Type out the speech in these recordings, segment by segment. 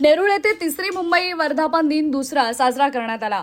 नेरूळ येथे तिसरी मुंबई वर्धापन दिन दुसरा साजरा करण्यात आला.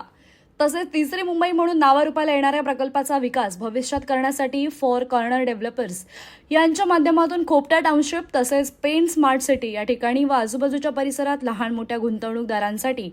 तसेच तिसरी मुंबई म्हणून नावारूपाला येणाऱ्या प्रकल्पाचा विकास भविष्यात करण्यासाठी फॉर कॉर्नर डेव्हलपर्स यांच्या माध्यमातून खोपटा टाउनशिप तसेच पेन स्मार्ट सिटी या ठिकाणी व आजूबाजूच्या परिसरात लहान मोठ्या गुंतवणूकदारांसाठी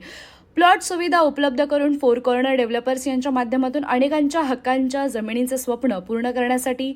प्लॉट सुविधा उपलब्ध करून फोर कॉर्नर डेव्हलपर्स यांच्या माध्यमातून अनेकांच्या हक्कांच्या जमिनीचे स्वप्न पूर्ण करण्यासाठी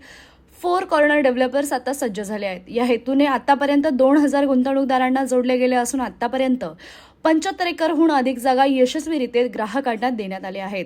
फोर कॉर्नर डेव्हलपर्स आता सज्ज झाले आहेत. या हेतूने आतापर्यंत दोन हजार गुंतवणूकदारांना जोडले गेले असून आतापर्यंत पंच्याहत्तर एकरहून अधिक जागा यशस्वीरित्या ग्राहकांना देण्यात आल्या आहेत.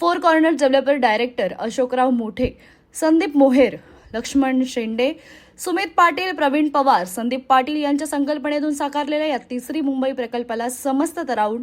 Four Corner Developer director Ashokrao Mothe Sandeep Moher Laxman Shende Sumit Patil Pravin Pawar Sandeep Patil यांच्या संकल्पनेतून साकारलेल्या या तिसरी मुंबई प्रकल्पाला समस्त तरावून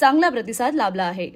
चांगला प्रतिसाद लाभला आहे.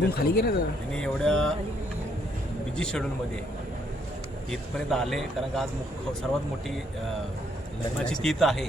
धन्यवाद देतो त्यांनी एवढ्या बिझी शेड्यूलमध्ये इथपर्यंत आले कारण आज मुख सर्वात मोठी लग्नाची तीत आहे.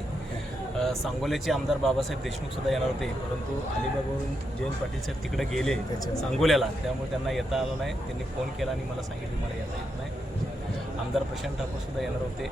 सांगोल्याचे आमदार बाबासाहेब देशमुख सुद्धा येणार होते परंतु अलिबागवरून जयंत पाटील साहेब तिकडे गेले सांगोल्याला. त्यामुळे त्यांना येता आलं नाही. त्यांनी फोन केला आणि मला सांगितलं मला येता येत नाही. आमदार प्रशांत ठाकूर सुद्धा येणार होते.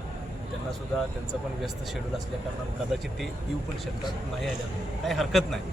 त्यांना सुद्धा त्यांचं पण व्यस्त शेड्यूल असल्या कारणानं कदाचित ते येऊ पण शकतात नाही आल्या. काही हरकत नाही.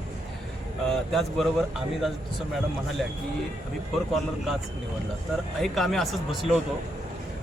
त्याचबरोबर आम्ही जसं मॅडम म्हणाल्या की आम्ही फोर कॉर्नर काच निवडला. तर एक आम्ही असंच बसलो होतो.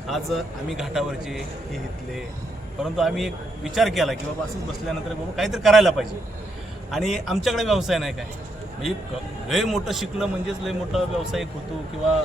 आज आम्ही घाटावरचे हे घेतले. परंतु आम्ही एक विचार केला की बाबा असंच बसल्यानंतर बाबा काहीतरी करायला पाहिजे. आणि आमच्याकडे व्यवसाय नाही काय? म्हणजे क- लय मोठं शिकलं म्हणजेच लय मोठा व्यावसायिक होतो किंवा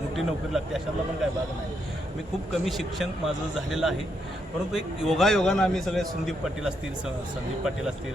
मोठी नोकरी लागते अशातला पण काय भाग नाही. मी खूप कमी शिक्षण माझं झालेलं आहे. परंतु एक योगायोगानं आम्ही सगळे संदीप पाटील असतील स संदीप पाटील असतील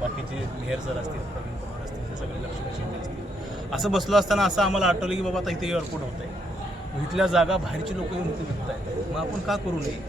बाकीचे मेहर सर असतील प्रवीण पवार असतील ते सगळे लक्ष्मी शिंदे असतील. असं बसलो असताना असं आम्हाला आठवलं की बाबा आता इथे एअरपोर्ट होत आहे इथल्या जागा बाहेरची लोक येऊन इथे विकत आहेत मग आपण का करू नये?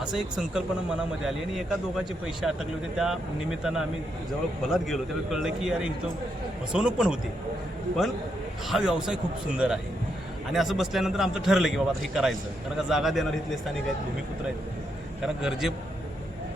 असं एक संकल्पना मनामध्ये आली आणि एका दोघांचे पैसे अटकले होते. त्या निमित्तानं आम्ही जवळ खोलात गेलो. त्यावेळी कळलं की अरे इथं फसवणूक पण होती. पण हा व्यवसाय खूप सुंदर आहे. आणि असं बसल्यानंतर आमचं ठरलं की बाबा हे करायचं. कारण का जागा देणार इथले स्थानिक आहेत भूमिपुत्र आहेत. कारण गरजे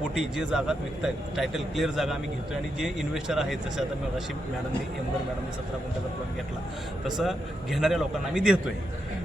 पोटी जे जागा विकत आहेत टायटल क्लिअर जागा आम्ही घेतोय आणि जे इन्व्हेस्टर आहेत जसे आता मग अशी मॅडमनी एमगर मॅडमनी सतरा गुंठ्याचा प्लॉट घेतला. तसं घेणाऱ्या लोकांना आम्ही देतोय.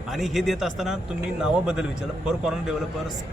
आणि हे देत असताना तुम्ही नावाबद्दल विचारलं फोर कॉर्नर डेव्हलपर्स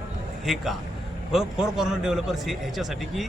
हे का? फोर फोर कॉर्नर डेव्हलपर्स हे ह्याच्यासाठी की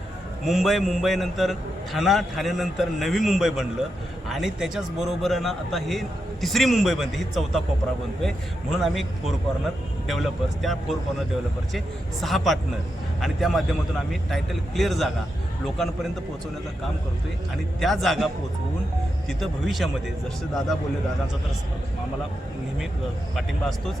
मुंबई मुंबईनंतर ठाणा ठाण्यानंतर नवी मुंबई बनलं आणि त्याच्याच बरोबरनं आता हे तिसरी मुंबई बनते ही चौथा कोपरा बनतोय. म्हणून आम्ही फोर कॉर्नर डेव्हलपर्स त्या फोर कॉर्नर डेव्हलपरचे सहा पार्टनर आणि त्या माध्यमातून आम्ही टायटल क्लिअर जागा लोकांपर्यंत पोहोचवण्याचं काम करतोय आणि त्या जागा पोहोचवून तिथं भविष्यामध्ये जसं दादा बोलले दादांचा तर आम्हाला नेहमी पाठिंबा असतोच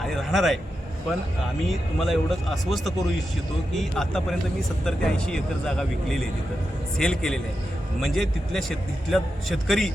आणि राहणार आहे. पण आम्ही तुम्हाला एवढंच अस्वस्थ करू इच्छितो की आत्तापर्यंत मी सत्तर ते ऐंशी एकर जागा विकलेली आहे तिथं सेल केलेली आहे. म्हणजे तिथल्या शेत तिथल्या शेतकरी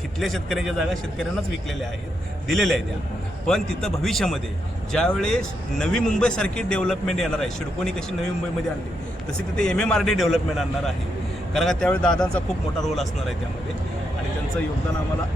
तिथल्या शेतकऱ्याच्या जागा शेतकऱ्यांनाच विकलेल्या आहेत दिलेल्या आहेत त्या. पण तिथं भविष्यामध्ये ज्यावेळेस नवी मुंबईसारखी डेव्हलपमेंट येणार आहे शिडकोनी कशी नवी मुंबईमध्ये आणली तशी तिथे M M R D development आणणार आहे. कारण का त्यावेळी दादांचा खूप मोठा रोल असणार आहे त्यामध्ये. आणि त्यांचं योगदान आम्हाला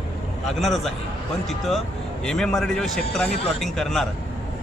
लागणारच आहे. पण तिथं एम एम आर डी ज्यावेळी शेतकऱ्यांनी प्लॉटिंग करणार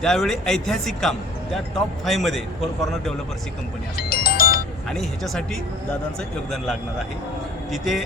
त्यावेळी ऐतिहासिक काम त्या टॉप फायमध्ये फोर कॉर्नर डेव्हलपर्सची कंपनी असणार. आणि ह्याच्यासाठी दादांचं योगदान लागणार आहे. तिथे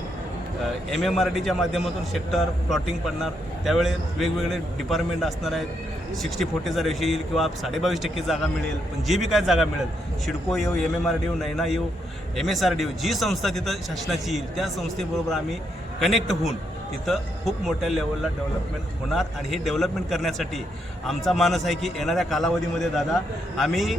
एम एम आर डीच्या माध्यमातून सेक्टर प्लॉटिंग पडणार. त्यावेळेस वेगवेगळे डिपार्टमेंट असणार आहेत. सिक्स्टी फोर्टीचा रेशो येईल किंवा साडेबावीस टक्के जागा मिळेल. पण जे बी काय जागा मिळेल शिडको येऊ एम एम आर डी येऊ नैना येऊ एम एस आर डी येऊ जी संस्था तिथं शासनाची येईल त्या संस्थेबरोबर आम्ही कनेक्ट होऊन तिथं खूप मोठ्या लेवलला डेव्हलपमेंट होणार. आणि हे डेव्हलपमेंट करण्यासाठी आमचा मानस आहे की येणाऱ्या कालावधीमध्ये दादा आम्ही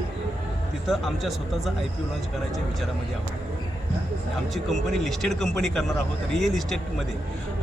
तिथं आमच्या स्वतःचा आय पी ओ लॉन्च करायच्या विचारामध्ये आहोत. आमची कंपनी लिस्टेड कंपनी करणार आहोत रिअल इस्टेटमध्ये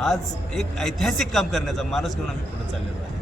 आज एक ऐतिहासिक काम करण्याचा मानस घेऊन आम्ही पुढे चाललेलो आहे.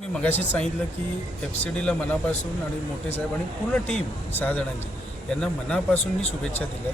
मी मगाशीच सांगितलं की एफ सी डीला मनापासून आणि मोठे साहेब आणि पूर्ण टीम सहा जणांची यांना मनापासून मी शुभेच्छा दिल्या.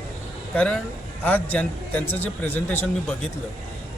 कारण आज ज्यां त्यांचं जे प्रेझेंटेशन मी बघितलं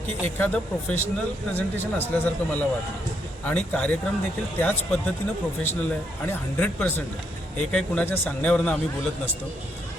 की एखादं प्रोफेशनल प्रेझेंटेशन असल्यासारखं मला वाटलं. आणि कार्यक्रम देखील त्याच पद्धतीनं प्रोफेशनल आहे आणि हंड्रेड पर्सेंट हे काही कुणाच्या सांगण्यावरनं आम्ही बोलत नसतो.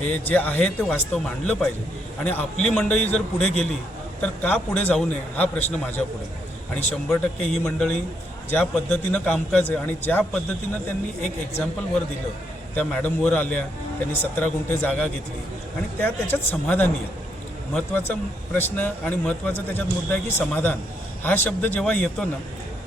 हे जे आहे ते वास्तव मांडलं पाहिजे. आणि आपली मंडळी जर पुढे गेली तर का पुढे जाऊ नये हा प्रश्न माझ्या पुढे. आणि शंभर टक्के ही मंडळी ज्या पद्धतीनं कामकाज आहे आणि ज्या पद्धतीनं त्यांनी एक एक्झाम्पल वर दिलं त्या मॅडमवर आल्या त्यांनी सतरा गुंठे जागा घेतली आणि त्या त्याच्यात समाधानी आहेत. महत्त्वाचा प्रश्न आणि महत्त्वाचा त्याच्यात मुद्दा आहे की समाधान. हा शब्द जेव्हा येतो ना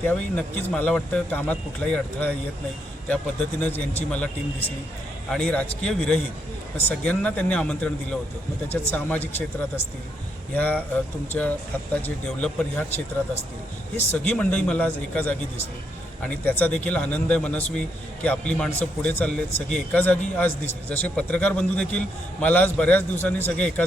त्यावेळी नक्कीच मला वाटतं कामात कुठलाही अडथळा येत नाही. त्या पद्धतीनं यांची मला टीम दिसली. आणि राजकीय विरहित सगळ्यांना त्यांनी आमंत्रण दिलं होतं. मग त्याच्यात सामाजिक क्षेत्रात असतील ह्या तुमच्या आत्ता जे डेव्हलपर ह्या क्षेत्रात असतील ही सगळी मंडळी मला आज एका जागी दिसली. आणि त्याचा देखील आनंद आहे मनस्वी की आपली माणसं पुढे चाललेत सगळी एका जागी आज दिसली. जसे पत्रकार बंधू देखील मला आज बऱ्याच दिवसांनी सगळे एका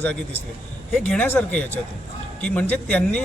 जागी दिसले. हे घेण्यासारखं याच्यातून. ह्याच्यातून की म्हणजे त्यांनी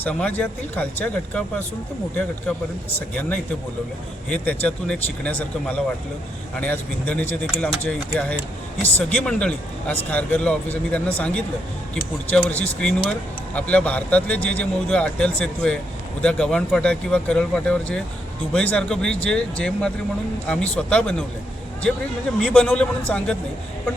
समाजातील खालच्या घटकापासून ते मोठ्या घटकापर्यंत सगळ्यांना इथे बोलवलं. हे त्याच्यातून एक शिकण्यासारखं मला वाटलं. आणि आज विंधणीचे देखील आमच्या इथे आहेत. ही सगळी मंडळी आज खारघरला ऑफिस मी त्यांना सांगितलं की पुढच्या वर्षी स्क्रीनवर आपल्या भारतातले जे जे मौद अटल सेतू आहे उद्या गव्हाणफाटा किंवा करळफाट्यावर जे दुबईसारखं ब्रिज जे जेम मात्री म्हणून आम्ही स्वतः बनवलं आहे जे ब्रिज म्हणजे मी बनवलं म्हणून सांगत नाही. पण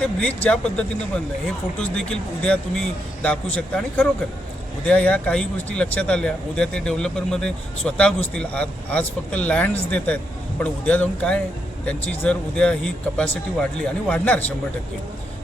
ते ब्रिज ज्या पद्धतीनं बनलं हे फोटोज देखील उद्या तुम्ही दाखवू शकता. आणि खरोखर उद्या या काही गोष्टी लक्षात आल्या. उद्या ते डेव्हलपरमध्ये स्वतः घुसतील. आज आज फक्त लँड्स देत आहेत. पण उद्या जाऊन काय त्यांची जर उद्या ही कपॅसिटी वाढली आणि वाढणार शंभर टक्के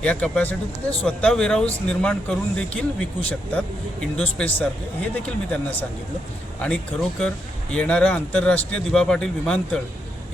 या कपॅसिटीत ते स्वतः वेअरहाऊस निर्माण करून देखील विकू शकतात इंडोस्पेससारखे हे देखील मी त्यांना सांगितलं. आणि खरोखर येणारा आंतरराष्ट्रीय दिवा पाटील विमानतळ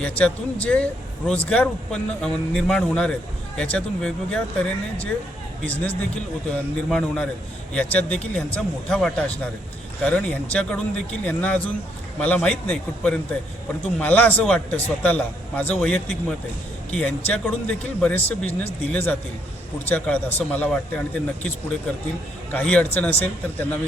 याच्यातून जे रोजगार उत्पन्न निर्माण होणार आहेत याच्यातून वेगवेगळ्या तऱ्हेने जे बिझनेस देखील उत- निर्माण होणार आहेत याच्यात देखील ह्यांचा मोठा वाटा असणार आहे. कारण यांच्याकडून देखील यांना अजून मला माहीत नाही कुठपर्यंत आहे. परंतु मला असं वाटतं स्वतःला माझं वैयक्तिक मत आहे की यांच्याकडून देखील बरेचसे बिझनेस दिले जातील पुढच्या काळात असं मला वाटतं आणि ते नक्कीच पुढे करतील. काही अडचण असेल तर त्यांना मी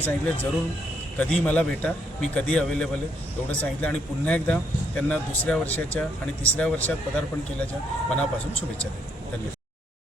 सांगितलं जरूर कधीही मला भेटा. मी कधी अवेलेबल आहे. एवढं सांगितलं आणि पुन्हा एकदा त्यांना दुसऱ्या वर्षाच्या आणि तिसऱ्या वर्षात पदार्पण केल्याच्या मनापासून शुभेच्छा देतो. धन्यवाद.